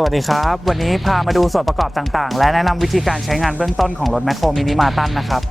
สวัสดีครับ วันนี้พามาดูส่วนประกอบต่างๆ และแนะนำวิธีการใช้งานเบื้องต้นของรถแมคโครมินิมาตันนะครับ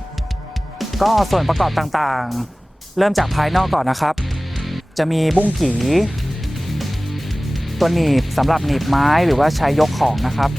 ก็ส่วนประกอบต่างๆ เริ่มจากภายนอกก่อนนะครับ จะมีบุ้งกีตัวหนีบสำหรับหนีบไม้หรือว่าใช้ยกของนะครับ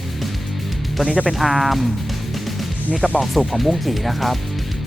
ตัวนี้จะเป็นอาร์มนี่กระบอกสูบของบุ้งกีนะครับ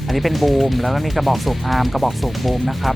อันนี้เป็นบูมแล้วก็นี่กระบอกสูบอาร์มกระบอกสูบบูมนะครับ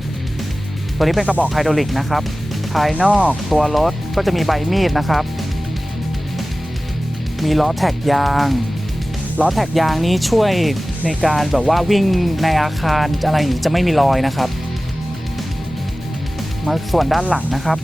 ตัวนี้เป็นกระบอกไฮดรอลิกนะครับ ภายนอกตัวรถก็จะมีใบมีดนะครับ มีล้อแท็กยางล้อแท็กยางนี้ช่วยในการแบบว่าวิ่งในอาคารอะไรอย่างนี้จะไม่มีรอยนะครับ มาส่วนด้านหลังนะครับ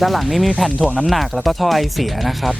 ด้านหลังนี้มีแผ่นถ่วงน้ำหนักแล้วก็ท่อไอเสียนะครับ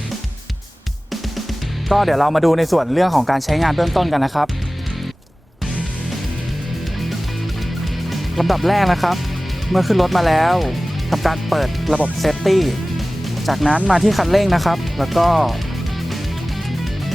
ก็เดี๋ยวเรามาดูในส่วนเรื่องของการใช้งานเบื้องต้นกันนะครับลำดับแรกนะครับ เมื่อขึ้นรถมาแล้วทำการเปิดระบบเซฟตี้จากนั้นมาที่คันเร่งนะครับ แล้วก็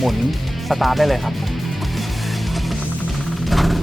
มุนสตาร์ทได้เลยครับ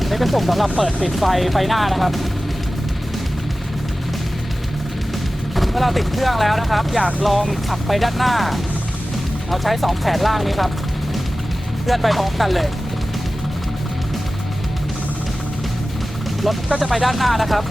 นี่เป็นปุ่มสำหรับเปิดปิดไฟไฟหน้านะครับ เมื่อเราติดเครื่องแล้วนะครับ อยากลองขับไปด้านหน้า เราใช้สองแผนล่างนี้ครับเลื่อนไปพร้อมกันเลยรถก็จะไปด้านหน้านะครับ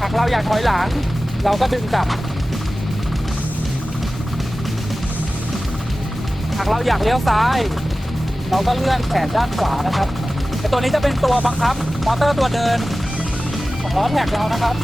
หากเราอยากถอยหลัง เราก็ดึงกลับากเราอยากเลี้ยวซ้าย เราก็เลื่อนแขนด้านขวานะครับแต่ตัวนี้จะเป็นตัวบังคับมอเตอร์ตัวเดินของล้อแท็กเรานะครับ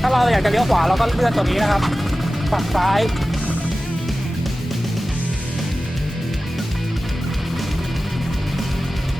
ถ้าเราอยากจะเลี้ยวขวาเราก็เลื่อนตัวนี้นะครับฝั่งซ้าย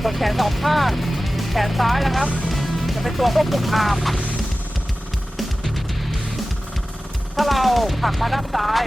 ส่วนแขนสองข้างแขนซ้ายนะครับ จะเป็นตัวควบคุมอามถ้าเราผลักมาด้านซ้าย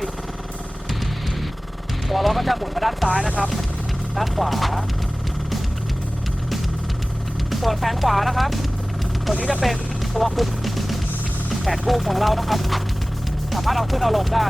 ตัวเราก็จะหมุนมาด้านซ้ายนะครับ ด้านขวา ส่วนแขนขวานะครับ ตัวนี้จะเป็นตัวคุมแขนบูมของเรานะครับ สามารถเอาขึ้นเอาลงได้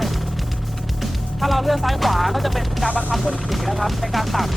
ถ้าเราเลื่อนซ้ายขวาก็จะเป็นการบังคับขึ้นสีนะครับในการตัด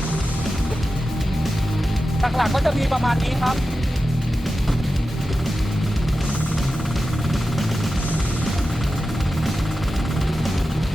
หลักๆก็จะมีประมาณนี้ครับ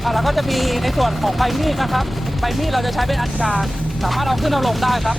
อะแล้วก็จะมีในส่วนของใบมีดนะครับใบมีดเราจะใช้เป็นอันกลางสามารถเอาขึ้นเอาลงได้ครับ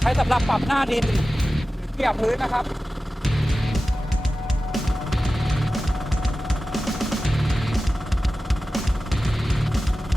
ใช้สำหรับปรับหน้าดินเกี่ยวพื้นนะครับ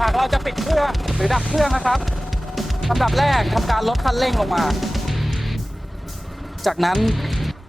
หากเราจะปิดเครื่องหรือดับเครื่องนะครับลำดับแรกทำการลดคันเร่งลงมา จากนั้น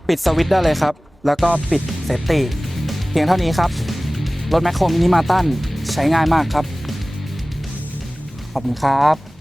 ปิดสวิตช์ได้เลยครับ แล้วก็ปิดเซฟตี้เพียงเท่านี้ครับ รถแมคโครมินิมาตันใช้ง่ายมากครับ ขอบคุณครับ